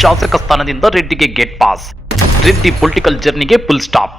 ಶಾಸಕ ಸ್ಥಾನದಿಂದ ರೆಡ್ಡಿಗೆ ಗೇಟ್ ಪಾಸ್ ರೆಡ್ಡಿ ಪೊಲಿಟಿಕಲ್ ಜರ್ನಿಗೆ ಫುಲ್ ಸ್ಟಾಪ್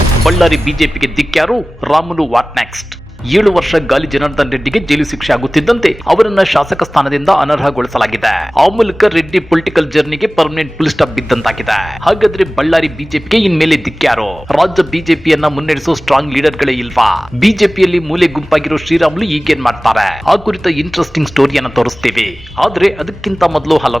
ಬಳ್ಳಾರಿ ಬಿಜೆಪಿಗೆ ದಿಕ್ಕ್ಯಾರು ರಾಮುಲು ವಾಟ್ ನೆಕ್ಸ್ಟ್ ಏಳು ವರ್ಷ ಗಾಲಿ ಜನಾರ್ದನ್ ರೆಡ್ಡಿಗೆ ಜೈಲು ಶಿಕ್ಷೆ ಆಗುತ್ತಿದ್ದಂತೆ ಅವರನ್ನ ಶಾಸಕ ಸ್ಥಾನದಿಂದ ಅನರ್ಹಗೊಳಿಸಲಾಗಿದೆ. ಆ ಮೂಲಕ ರೆಡ್ಡಿ ಪೊಲಿಟಿಕಲ್ ಜರ್ನಿಗೆ ಪರ್ಮನೆಂಟ್ ಫುಲ್ ಸ್ಟಾಪ್ ಬಿದ್ದಂತಾಗಿದೆ. ಹಾಗಾದ್ರೆ ಬಳ್ಳಾರಿ ಬಿಜೆಪಿಗೆ ಇನ್ಮೇಲೆ ದಿಕ್ಕ್ಯಾರು ರಾಜ್ಯ ಬಿಜೆಪಿಯನ್ನ ಮುನ್ನಡೆಸೋ ಸ್ಟ್ರಾಂಗ್ ಲೀಡರ್ಗಳೇ ಇಲ್ವಾ? ಬಿಜೆಪಿಯಲ್ಲಿ ಮೂಲೆ ಗುಂಪಾಗಿರೋ ಶ್ರೀರಾಮುಲು ಈಗೇನ್ ಮಾಡ್ತಾರೆ? ಆ ಕುರಿತ ಇಂಟ್ರೆಸ್ಟಿಂಗ್ ಸ್ಟೋರಿಯನ್ನ ತೋರಿಸ್ತೀವಿ. ಆದ್ರೆ ಅದಕ್ಕಿಂತ ಮೊದಲು ಹಲೋ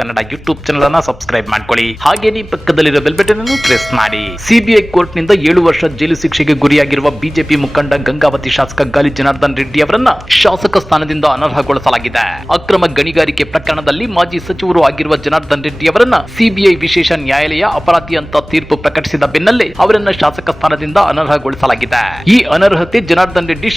ಕನ್ನಡ ಯೂಟ್ಯೂಬ್ ಚಾನಲ್ ಅನ್ನ ಸಬ್ಸ್ಕ್ರೈಬ್ ಮಾಡ್ಕೊಳ್ಳಿ. ಹಾಗೇನೇ ಪಕ್ಕದಲ್ಲಿರೋ ಬೆಲ್ ಬಟನ್ ಅನ್ನು ಪ್ರೆಸ್ ಮಾಡಿ. ಸಿಬಿಐ ಕೋರ್ಟ್ನಿಂದ ಏಳು ವರ್ಷ ಜೈಲು ಶಿಕ್ಷೆಗೆ ಗುರಿಯಾಗಿರುವ ಬಿಜೆಪಿ ಮುಖಂಡ ಗಂಗಾವತಿ ಶಾಸಕ ಗಾಲಿ ಜನಾರ್ದನ್ ರೆಡ್ಡಿ ಅವರನ್ನ ಶಾಸಕ ಸ್ಥಾನದಿಂದ ಅನರ್ಹಗೊಳಿಸಲಾಗಿದೆ. ಅಕ್ರಮ ಗಣಿಗಾರಿಕೆ ಪ್ರಕರಣದಲ್ಲಿ ಮಾಜಿ ಸಚಿವರು ಆಗಿರುವ ಜನಾರ್ದನ್ ರೆಡ್ಡಿ ಅವರನ್ನ ಸಿಬಿಐ ವಿಶೇಷ ನ್ಯಾಯಾಲಯ ಅಪರಾಧಿ ಅಂತ ತೀರ್ಪು ಪ್ರಕಟಿಸಿದ ಬೆನ್ನಲ್ಲೇ ಅವರನ್ನ ಶಾಸಕ ಸ್ಥಾನದಿಂದ ಅನರ್ಹಗೊಳಿಸಲಾಗಿದೆ. ಈ ಅನರ್ಹತೆ ಜನಾರ್ದನ್ ರೆಡ್ಡಿ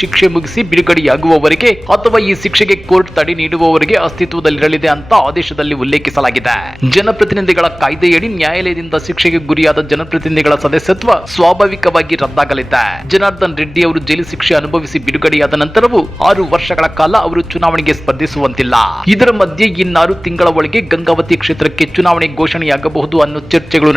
ಶಿಕ್ಷೆ ಮುಗಿಸಿ ಬಿಡುಗಡೆಯಾಗುವವರೆಗೆ ಅಥವಾ ಈ ಶಿಕ್ಷೆಗೆ ಕೋರ್ಟ್ ತಡೆ ನೀಡುವವರೆಗೆ ಅಸ್ತಿತ್ವದಲ್ಲಿರಲಿದೆ ಅಂತ ಆದೇಶದಲ್ಲಿ ಉಲ್ಲೇಖಿಸಲಾಗಿದೆ. ಜನಪ್ರತಿನಿಧಿಗಳ ಕಾಯ್ದೆಯಡಿ ನ್ಯಾಯಾಲಯದಿಂದ ಶಿಕ್ಷೆಗೆ ಗುರಿಯಾದ ಜನಪ್ರತಿನಿಧಿಗಳ ಸದಸ್ಯತ್ವ ಸ್ವಾಭಾವಿಕವಾಗಿ ರದ್ದಾಗಲಿದೆ. ಜನಾರ್ದನ್ ರೆಡ್ಡಿ ಅವರು ಜೈಲು ಶಿಕ್ಷೆ ಅನುಭವಿಸಿ ಬಿಡುಗಡೆಯಾದ ನಂತರವೂ ಆರು ವರ್ಷಗಳ ಕಾಲ ಅವರು ಚುನಾವಣೆಗೆ ಸ್ಪರ್ಧಿಸುವಂತಿಲ್ಲ. ಇದರ ಮಧ್ಯೆ ಇನ್ನಾರು ತಿಂಗಳ ಒಳಗೆ ಗಂಗಾವತಿ ಕ್ಷೇತ್ರಕ್ಕೆ ಚುನಾವಣೆ ಘೋಷಣೆಯಾಗಬಹುದು ಅನ್ನೋ ಚರ್ಚೆಗಳು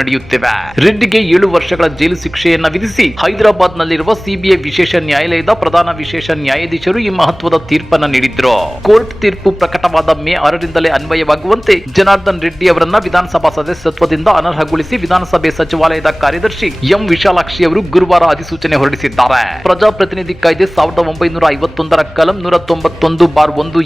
ನಡೆಯುತ್ತಿವೆ. ರೆಡ್ಡಿಗೆ ಏಳು ವರ್ಷಗಳ ಜೈಲು ಶಿಕ್ಷೆಯನ್ನ ವಿಧಿಸಿ ಹೈದರಾಬಾದ್ ನಲ್ಲಿರುವ ಸಿಬಿಐ ವಿಶೇಷ ನ್ಯಾಯಾಲಯದ ಪ್ರಧಾನ ವಿಶೇಷ ನ್ಯಾಯಾಧೀಶರು ಈ ಮಹತ್ವದ ತೀರ್ಪನ್ನ ನೀಡಿದ್ರು. ಕೋರ್ಟ್ ತೀರ್ಪು ಪ್ರಕಟವಾದ ಮೇ ಆರರಿಂದಲೇ ಅನ್ವಯವಾಗುವಂತೆ ಜನಾರ್ದನ್ ರೆಡ್ಡಿ ಅವರನ್ನ ವಿಧಾನಸಭಾ ಸದಸ್ಯತ್ವದಿಂದ ಅನರ್ಹಗೊಳಿಸಿ ವಿಧಾನಸಭೆ ಸಚಿವಾಲಯದ ಕಾರ್ಯದರ್ಶಿ ಎಂ ವಿಶಾಲಾಕ್ಷಿ ಅವರು ಗುರುವಾರ ಅಧಿಸೂಚನೆ ಹೊರಡಿಸಿದ್ದಾರೆ. ಪ್ರಜಾಪ್ರತಿನಿಧಿ ಕಾಯ್ದೆ ಸಾವಿರದ ಒಂಬೈನೂರ ಕಲಂ ನೂರ ತೊಂಬತ್ತೊಂದು ಬಾರ್ ಒಂದು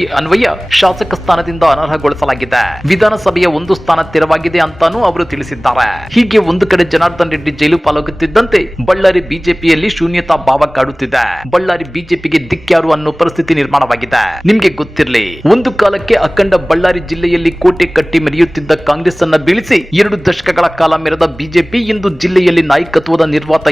ಈ ಅನ್ವಯ ಶಾಸಕ ಸ್ಥಾನದಿಂದ ಅನರ್ಹಗೊಳಿಸಲಾಗಿದೆ. ವಿಧಾನಸಭೆಯ ಒಂದು ಸ್ಥಾನ ತೆರವಾಗಿದೆ ಅಂತಾನೂ ಅವರು ತಿಳಿಸಿದ್ದಾರೆ. ಹೀಗೆ ಒಂದು ಕಡೆ ಜನಾರ್ದನ್ ರೆಡ್ಡಿ ಜೈಲು ಪಾಲಾಗುತ್ತಿದ್ದಂತೆ ಬಳ್ಳಾರಿ ಬಿಜೆಪಿಯಲ್ಲಿ ಶೂನ್ಯತಾ ಭಾವ ಕಾಡುತ್ತಿದೆ. ಬಳ್ಳಾರಿ ಬಿಜೆಪಿಗೆ ದಿಕ್ಕ್ಯಾರು ಅನ್ನೋ ಪರಿಸ್ಥಿತಿ ನಿರ್ಮಾಣವಾಗಿದೆ. ನಿಮ್ಗೆ ಗೊತ್ತಿರಲಿ, ಒಂದು ಕಾಲಕ್ಕೆ ಅಖಂಡ ಬಳ್ಳಾರಿ ಜಿಲ್ಲೆಯಲ್ಲಿ ಕೋಟೆ ಕಟ್ಟಿ ಮೆರೆಯುತ್ತಿದ್ದ ಕಾಂಗ್ರೆಸ್ ಅನ್ನ ಬೀಳಿಸಿ ಎರಡು ದಶಕಗಳ ಕಾಲ ಮೆರೆದ ಬಿಜೆಪಿ ಇಂದು ಜಿಲ್ಲೆಯಲ್ಲಿ ನಾಯಕತ್ವದ ನಿರ್ವಾತ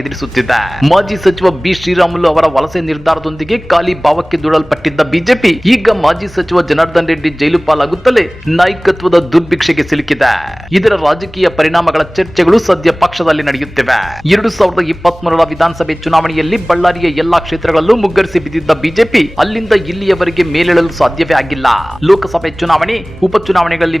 ಎದುರಿಸುತ್ತಿದೆ. ಮಾಜಿ ಸಚಿವ ಬಿ ಶ್ರೀರಾಮುಲು ಅವರ ವಲಸೆ ನಿರ್ಧಾರದೊಂದಿಗೆ ಖಾಲಿ ಭಾವಕ್ಕೆ ದೂಡಲ್ಪಟ್ಟಿದ್ದ ಬಿಜೆಪಿ ಈಗ ಮಾಜಿ ಸಚಿವ ಜನಾರ್ದನ್ ರೆಡ್ಡಿ ಜೈಲು ಪಾಲಾಗುತ್ತಲೇ ನಾಯಕತ್ವದ ದುರ್ಭಿಕ್ಷೆಗೆ ಸಿಲುಕಿದೆ. ಇದರ ರಾಜಕೀಯ ಪರಿಣಾಮಗಳ ಚರ್ಚೆಗಳು ಸದ್ಯ ಪಕ್ಷದಲ್ಲಿ ನಡೆಯುತ್ತಿವೆ. ಎರಡು ಸಾವಿರದ ಇಪ್ಪತ್ಮೂರರ ವಿಧಾನಸಭೆ ಚುನಾವಣೆಯಲ್ಲಿ ಬಳ್ಳಾರಿಯ ಎಲ್ಲಾ ಕ್ಷೇತ್ರಗಳಲ್ಲೂ ಮುಗ್ಗರಿಸಿ ಬಿದ್ದಿದ್ದ ಬಿಜೆಪಿ ಅಲ್ಲಿಂದ ಇಲ್ಲಿಯವರೆಗೆ ಮೇಲೇಳಲು ಸಾಧ್ಯವೇ ಆಗಿಲ್ಲ. ಲೋಕಸಭೆ ಚುನಾವಣೆ, ಉಪಚುನಾವಣೆಗಳಲ್ಲಿ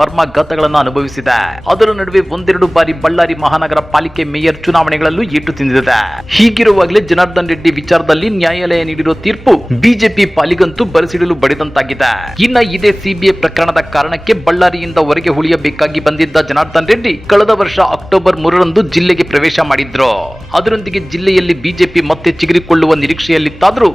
ಮರ್ಮಾಘಾತಗಳನ್ನು ಅನುಭವಿಸಿದೆ. ಅದರ ನಡುವೆ ಒಂದೆರಡು ಬಾರಿ ಬಳ್ಳಾರಿ ಮಹಾನಗರ ಪಾಲಿಕೆ ಮೇಯರ್ ಚುನಾವಣೆಗಳಲ್ಲೂ ಏಟು ತಿಂದಿದೆ. ಹೀಗಿರುವಾಗಲೇ ಜನಾರ್ದನ್ ರೆಡ್ಡಿ ವಿಚಾರದಲ್ಲಿ ನ್ಯಾಯಾಲಯ ನೀಡಿರೋ ತೀರ್ಪು ಬಿಜೆಪಿ ಪಾಲಿಗಂತೂ ಬರಸಿಡಲು ಬಡಿದಂತಾಗಿದೆ. ಇನ್ನ ಇದೇ ಸಿಬಿಐ ಪ್ರಕರಣದ ಕಾರಣಕ್ಕೆ ಬಳ್ಳಾರಿಯಿಂದ ಹೊರಗೆ ಉಳಿಯಬೇಕಾಗಿ ಬಂದಿದ್ದ ಜನಾರ್ದನ್ ರೆಡ್ಡಿ ಕಳೆದ ವರ್ಷ ಅಕ್ಟೋಬರ್ ಮೂರರಂದು ಜಿಲ್ಲೆಗೆ ಪ್ರವೇಶ ಮಾಡಿದ್ರು. ಅದರೊಂದಿಗೆ ಜಿಲ್ಲೆಯಲ್ಲಿ ಬಿಜೆಪಿ ಮತ್ತೆ ಚಿಗುರಿಕೊಳ್ಳುವ ನಿರೀಕ್ಷೆಯಲ್ಲಿತ್ತಾದ್ರೂ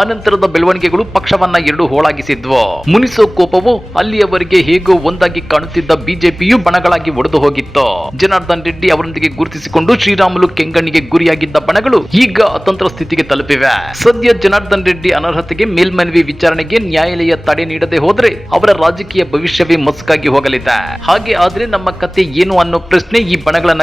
ಆನಂತರದ ಬೆಳವಣಿಗೆಗಳು ಪಕ್ಷವನ್ನ ಎರಡು ಹೋಳಾಗಿಸಿದ್ವು. ಮುನಿಸೋ ಕೋಪವು ಅಲ್ಲಿಯವರೆಗೆ ಹೇಗೋ ಒಂದಾಗಿ ಕಾಣುತ್ತಿದ್ದ ಬಿಜೆಪಿಯು ಬಣಗಳಾಗಿ ಒಡೆದು ಹೋಗಿತ್ತು. ಜನಾರ್ದನ್ ರೆಡ್ಡಿ ಅವರೊಂದಿಗೆ ಗುರುತಿಸಿಕೊಂಡು ಶ್ರೀರಾಮುಲು ಕೆಂಗಣ್ಣಿಗೆ ಗುರಿಯಾಗಿದ್ದ ಬಣಗಳು ಈಗ ಅತಂತ್ರ ಸ್ಥಿತಿಗೆ ತಲುಪಿವೆ. ಸದ್ಯ ಜನಾರ್ದನ್ ರೆಡ್ಡಿ ಅನರ್ಹತೆಗೆ ಮೇಲ್ಮನವಿ ವಿಚಾರಣೆಗೆ ನ್ಯಾಯಾಲಯ ತಡೆ ನೀಡದೆ ಹೋದ್ರೆ ಅವರ ರಾಜಕೀಯ ಭವಿಷ್ಯವೇ ಮಸ್ಕಾಗಿ ಹೋಗಲಿದೆ. ಹಾಗೆ ಆದ್ರೆ ನಮ್ಮ ಕತೆ ಏನು ಅನ್ನೋ ಪ್ರಶ್ನೆ ಈ ಬಣಗಳನ್ನ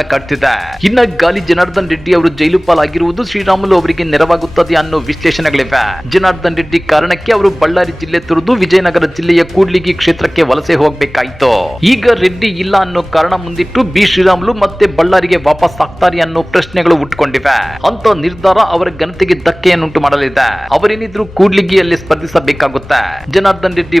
ಕಾಡ್ತಿದೆ. ಇನ್ನ ಗಾಲಿ ಜನಾರ್ದನ್ ರೆಡ್ಡಿ ಅವರು ಜೈಲು ಪಾಲಾಗಿರುವುದು ಶ್ರೀರಾಮುಲು ಅವರಿಗೆ ನೆರವಾಗುತ್ತದೆ ಅನ್ನೋ ವಿಶ್ಲೇಷಣೆಗಳಿವೆ. ಜನಾರ್ದನ್ ರೆಡ್ಡಿ ಕಾರಣಕ್ಕೆ ಅವರು ಬಳ್ಳಾರಿ ಜಿಲ್ಲೆ ತುರಿದು ವಿಜಯನಗರ ಜಿಲ್ಲೆಯ ಕೂಡ್ಲಿಗಿ ಕ್ಷೇತ್ರಕ್ಕೆ ವಲಸೆ ಹೋಗ್ಬೇಕಾಯ್ತು. ಈಗ ರೆಡ್ಡಿ ಇಲ್ಲ ಅನ್ನೋ ಕಾರಣ ಮುಂದಿಟ್ಟು ಬಿ ಶ್ರೀರಾಮುಲು ಮತ್ತೆ ಬಳ್ಳಾರಿಗೆ ವಾಪಸ್ ಆಗ್ತಾರೆ ಅನ್ನೋ ಪ್ರಶ್ನೆಗಳು ಉಟ್ಕೊಂಡಿವೆ. ಅಂತ ನಿರ್ಧಾರ ಅವರ ಘನತೆಗೆ ಧಕ್ಕೆಯನ್ನುಂಟು ಮಾಡಲಿದೆ. ಅವರೇನಿದ್ರು ಕೂಡ್ಲಿಗಿಯಲ್ಲಿ ಸ್ಪರ್ಧಿಸಬೇಕಾಗುತ್ತೆ. ಜನಾರ್ದನ್ ರೆಡ್ಡಿ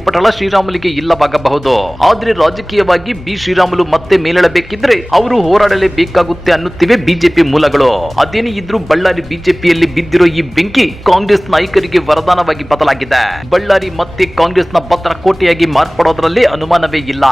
ಉಪಟಳ ಶ್ರೀರಾಮುಲಿಗೆ ಇಲ್ಲವಾಗಬಹುದು. ಆದ್ರೆ ರಾಜಕೀಯವಾಗಿ ಬಿ ಶ್ರೀರಾಮುಲು ಮತ್ತೆ ಮೇಲೇಳಬೇಕಿದ್ರೆ ಅವರು ಹೋರಾಡಲೇಬೇಕಾಗುತ್ತೆ ಅನ್ನುತ್ತಿವೆ ಬಿಜೆಪಿ ಮೂಲಗಳು. ಅದೇನೇ ಇದ್ರೂ ಬಳ್ಳಾರಿ ಬಿಜೆಪಿಯಲ್ಲಿ ಬಿದ್ದಿರೋ ಈ ಬೆಂಕಿ ಕಾಂಗ್ರೆಸ್ ನಾಯಕರಿಗೆ ವರದಾನವಾಗಿ ಬದಲಾಗಿದೆ. ಬಳ್ಳಾರಿ ಮತ್ತೆ ಕಾಂಗ್ರೆಸ್ನ ಪತ್ರ ಕೋಟೆಯಾಗಿ ಮಾರ್ಪಡೋದ್ರಲ್ಲಿ ಅನುಮಾನವೇ ಇಲ್ಲ.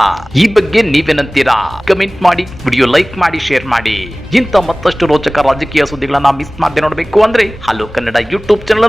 ಈ ಬಗ್ಗೆ ನೀವೇನಂತೀರಾ? ಕಮೆಂಟ್ ಮಾಡಿ, ವಿಡಿಯೋ ಲೈಕ್ ಮಾಡಿ, ಶೇರ್ ಮಾಡಿ. ಇಂಥ ಮತ್ತಷ್ಟು ರೋಚಕ ರಾಜಕೀಯ ಸುದ್ದಿಗಳನ್ನ ಮಿಸ್ ಮಾಡದೆ ನೋಡಬೇಕು ಅಂದ್ರೆ hello Kannada YouTube channel